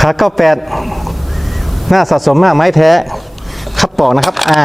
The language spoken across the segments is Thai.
ขาเก้าแปดน่าสะสมมากไม้แท้คับปอกนะครับ อ่า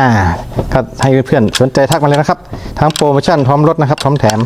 ก็ให้เพื่อนสนใจทักมาเลยนะครับ ทั้งโปรโมชั่นพร้อมลดนะครับ พร้อมแถม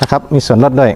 นะครับ มีส่วนลดด้วย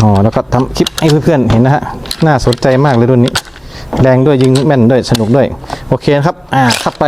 อ๋อแล้วก็ทำคลิปให้เพื่อนๆเห็นนะฮะน่าสนใจมากเลยรุ่นนี้ แรงด้วยยิงแม่นด้วยสนุกด้วย โอเคครับ อ่าขับไป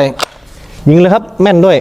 ยิงเลยครับแม่นด้วย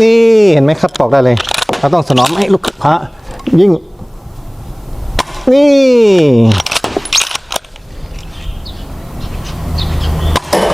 นี่เห็นไหมครับปอกได้เลย เราต้องสนอมให้ลูกพระยิ่งนี่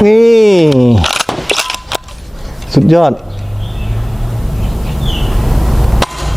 นี่ สุดยอด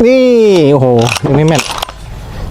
นี่ โอ้โห ยังไม่แม่น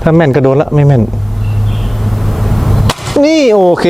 ถ้าแม่นก็โดนละไม่แม่น นี่โอเค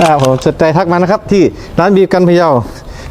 อ่าผมสนใจทักมานะครับ ที่ร้านบีกันพะเยา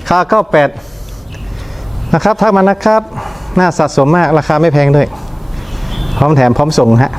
คา98นะครับทักมานะครับ น่าสะสมมากราคาไม่แพงด้วย พร้อมแถมพร้อมส่งฮะ